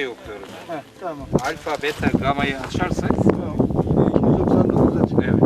yok diyoruz. Heh, tamam. Alfa, beta, gamayı açarsak Tamam. 299'a çık. evet.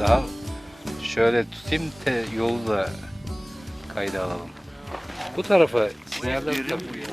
Daha şöyle tutayım da yolu da kayda alalım. Bu tarafa sinyaller takıyor.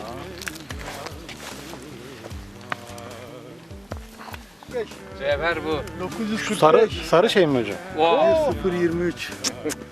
Beş. Cevher bu. 945. Sarı sarı şey mi hocam? Wow. 023.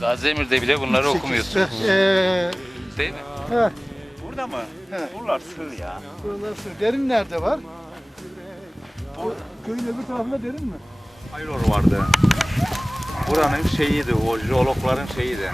Gaziemir'de bile bunları okumuyorsun. Eee Değil mi? heh, Burada mı? He. Buralar sığ ya. buralar sır. Derin nerede var? O köyün öbür tarafında derin mi? Hayır vardı. Buranın şeyiydi, o jeologların şeyiydi.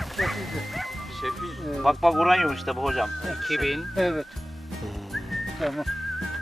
Şefil. Evet. Bak bak uranyum işte bu hocam. 2000. Evet. Tamam.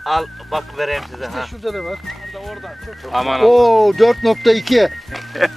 Al bak vereyim size ha. şurada da var. Aman aman. Oo 4.2.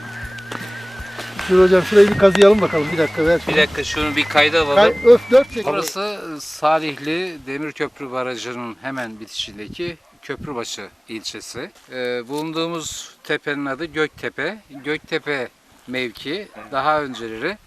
Dur hocam şurayı bir kazıyalım bakalım. Bir dakika ver. Bir dakika şunu bir kayda alalım. Kay, öf 4 çek. Burası Salihli Demirköprü Barajı'nın hemen bitişindeki Köprübaşı ilçesi. Ee, bulunduğumuz tepenin adı Göktepe. Göktepe mevki daha önceleri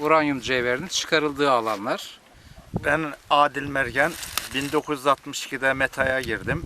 uranyum cevherinin çıkarıldığı alanlar. Ben Adil Mergen 1962'de META'ya girdim.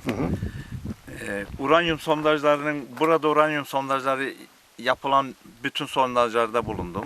Ee, uranyum sondajlarının burada uranyum sondajları yapılan bütün sondajlarda bulundum.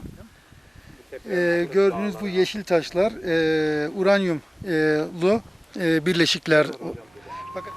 Ee, gördüğünüz bu yeşil taşlar e, uranyumlu e, birleşikler.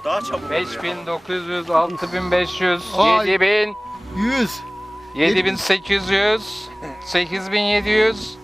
Daha çabuk. 5900, 6500, Ay. 7000, 100. 7800, 8700,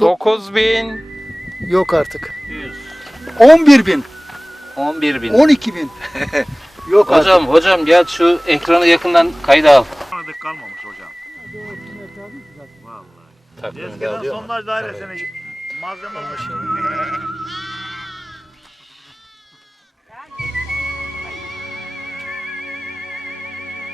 9000, Yok artık. 11 bin, 11000. 12 bin. Yok artık. Hocam hocam gel şu ekranı yakından kayda al. Tanıdık kalmamış hocam. Tabii. Eskiden sondaj dairesine malzeme olmuş.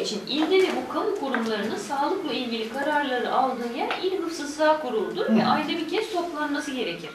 İçin ilde ve bu kamu kurumlarının sağlıkla ilgili kararları aldığı yer il hıfzı kuruludur ve ayda bir kez toplanması gerekir.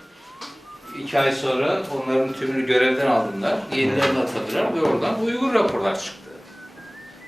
İki ay sonra onların tümünü görevden aldılar. Yenilerini atadılar ve oradan uygun raporlar çıktı.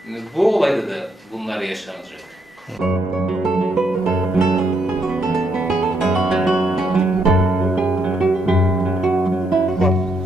Şimdi bu olayda da bunlar yaşanacak.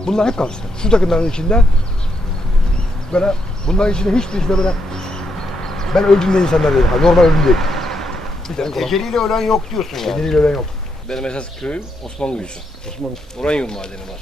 Bunlar hep kalsın. Şu takımların içinde böyle bunların içinde hiçbirisinde böyle ben öldüm de insanlar. Ha, Normal öldüm değil. Bir tane kolay. Eceliyle ölen yok diyorsun ya. Bedeniyle ölen yok. Benim esas köyüm Osman Kuyusu. Osman. Uranyum madeni var.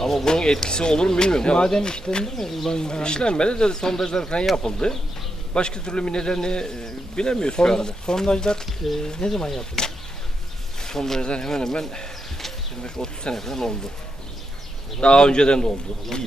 Ama bunun etkisi olur mu bilmiyorum. Ya, Maden işlendi mi? Ulan işlenmedi de sondajlar falan yapıldı. Başka türlü bir nedeni e, bilemiyoruz şu anda. sondajlar e, ne zaman yapıldı? Sondajlar hemen hemen 25-30 sene falan oldu. Daha önceden de oldu.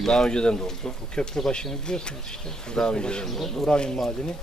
Daha önceden de oldu. Bu köprü başını biliyorsunuz işte. Daha Köprü önceden de başında oldu. uranyum madeni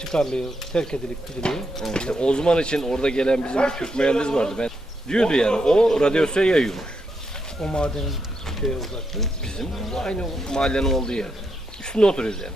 çıkarılıyor, terk edilip gidiliyor. İşte o zaman için orada gelen bizim bir Türk mühendis vardı. Ben diyordu yani o radyasyon yayıyormuş. O madenin şeye uzaklığı. Bizim aynı mahallenin olduğu yer. Üstünde oturuyoruz yani.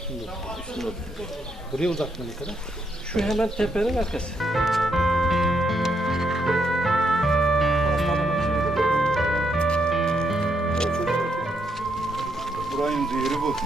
Üstünde oturuyoruz. Buraya uzaklığı ne kadar? Şu hemen tepenin arkası. Değeri bu.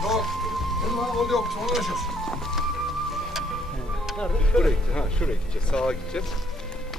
Şuraya gideceğiz. Ha, şuraya gideceğiz. Sağa gideceğiz.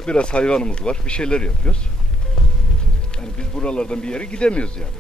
Biraz hayvanımız var. Bir şeyler yapıyoruz. Yani biz buralardan bir yere gidemiyoruz yani.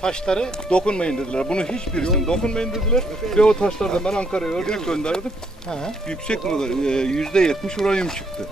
Taşları Dokunmayın dediler. Bunu hiçbirisini dokunmayın dediler. Ve o taşlardan ben Ankara'ya örnek gönderdim. he, Yüksek noktalar, e, yüzde yetmiş uranyum çıktı.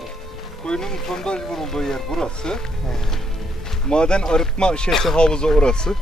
Kuyunun sondaj vurulduğu yer burası. Maden arıtma şeysi havuzu orası.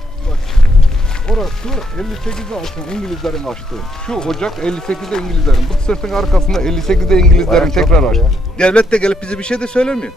Orası 58'de açan İngilizlerin açtığı. Şu ocak 58'de İngilizlerin. Bu sırtın arkasında 58'de İngilizlerin tekrar açtı. Devlet de gelip bize bir şey de söylemiyor.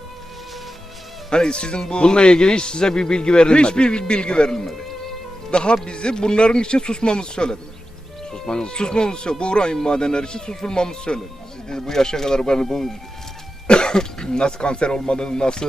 Hani sizin bu Bununla ilgili hiç size bir bilgi verilmedi. hiçbir bilgi verilmedi. Daha bizi bunların için susmamızı söylediler. Susmanız. Susmamızı söyledi. Bu uranyum madenler için susulmamızı söyledi. Siz bu yaşa kadar bana bu nasıl kanser olmadığınız, nasıl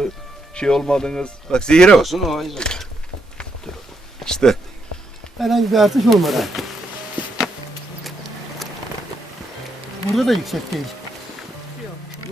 şey olmadığınız. Bak zehire bak. Olsun o ayrı. İşte. Herhangi bir artış olmadı. Burada da yüksek değil.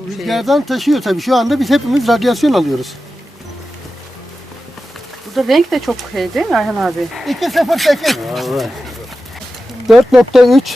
Rüzgardan taşıyor tabii. Şu anda biz hepimiz radyasyon alıyoruz. Burada renk de çok şey değil mi Ayhan abi? 208. 4.3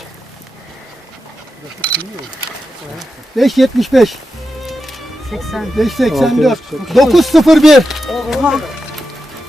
575 80. 584 901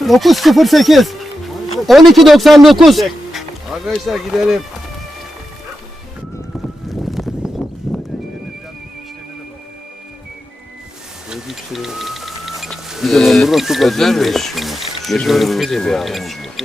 908 1299 Arkadaşlar gidelim.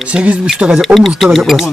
Sekiz buçuk takacak, on buçuk takacak burası.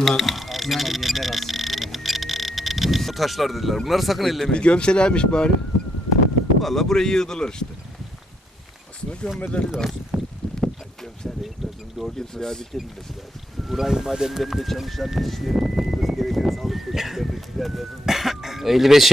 Bu taşlar dediler. Bunları sakın ellemeyin. Bir gömselermiş bari. Vallahi buraya yığdılar işte. Aslında gömmeleri lazım. Gömsel yetmez. Dördüncü rehabilite edilmesi lazım. Burayı madenlerinde çalışan işçilerin bulunması gereken sağlık koşullarını yazın. 55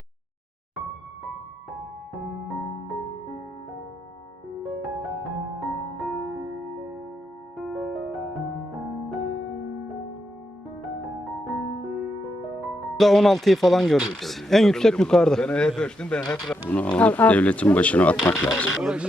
Burada 16'yı falan gördük biz. En yüksek yukarıda. Ben hep ölçtüm. Ben hep Bunu alıp devletin başına atmak lazım.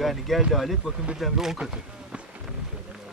Yani geldi alet bakın birdenbire 10 katı.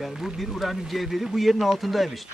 Yani bu bir uranyum cevheri bu yerin altındaymış.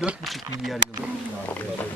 4,5 milyar yıl.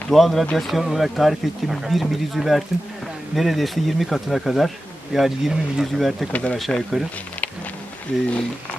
Doğal radyasyon olarak tarif ettiğimiz 1 milizüvertin neredeyse 20 katına kadar yani 20 milizüverte kadar aşağı yukarı e,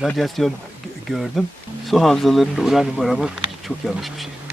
radyasyon gö- gördüm. Su havzalarında uranyum aramak çok yanlış bir şey.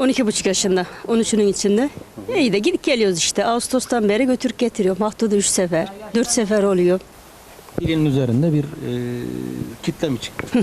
12,5 yaşında. 13'ünün içinde. İyi de gidip geliyoruz işte. Ağustos'tan beri götürüp getiriyor. Haftada 3 sefer. 4 sefer oluyor. Birinin üzerinde bir e, kitle mi çıktı?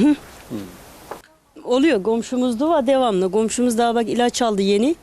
Oluyor. Komşumuz da var devamlı. Komşumuz daha bak ilaç aldı yeni.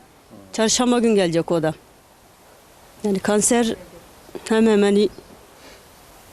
Çarşamba gün gelecek o da. Yani kanser hemen hemen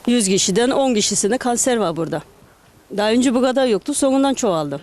100 kişiden 10 kişisinde kanser var burada. Daha önce bu kadar yoktu. Sonundan çoğaldı.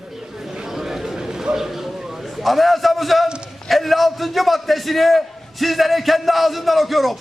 Anayasamızın 56. maddesini sizlere kendi ağzımdan okuyorum.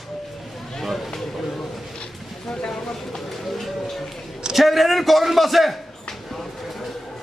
Çevrenin korunması.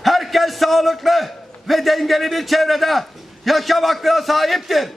Herkes sağlıklı ve dengeli bir çevrede yaşam hakkına sahiptir.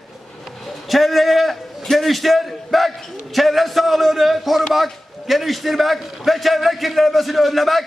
Çevreyi geliştirmek, çevre sağlığını korumak, geliştirmek ve çevre kirlenmesini önlemek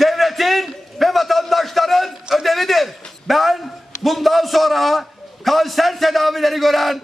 devletin ve vatandaşların ödevidir. Ben bundan sonra kanser tedavileri gören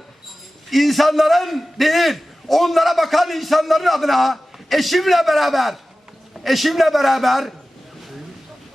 insanların değil, onlara bakan insanların adına eşimle beraber, eşimle beraber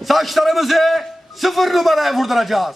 saçlarımızı sıfır numaraya vurduracağız.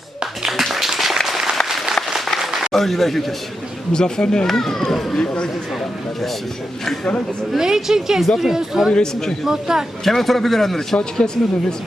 Önce belki kes. Muzaffer ne abi? Ne için kestiriyorsun? Abi resim çek. Muhtar. Kemoterapi görenler için. Saç kesmeden resim.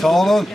Sağ olun.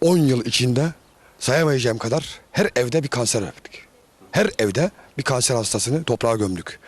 On yıl içinde sayamayacağım kadar her evde bir kanser verdik. Her evde bir kanser hastasını toprağa gömdük.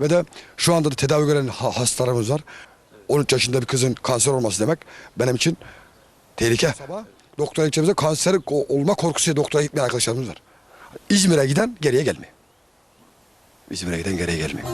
Ve de şu anda da tedavi gören ha- hastalarımız var. 13 yaşında bir kızın kanser olması demek benim için tehlike. Sabah doktora gideceğimizde kanser olma korkusuyla doktora gitmeyen arkadaşlarımız var. İzmir'e giden geriye gelmiyor. İzmir'e giden geriye gelmiyor.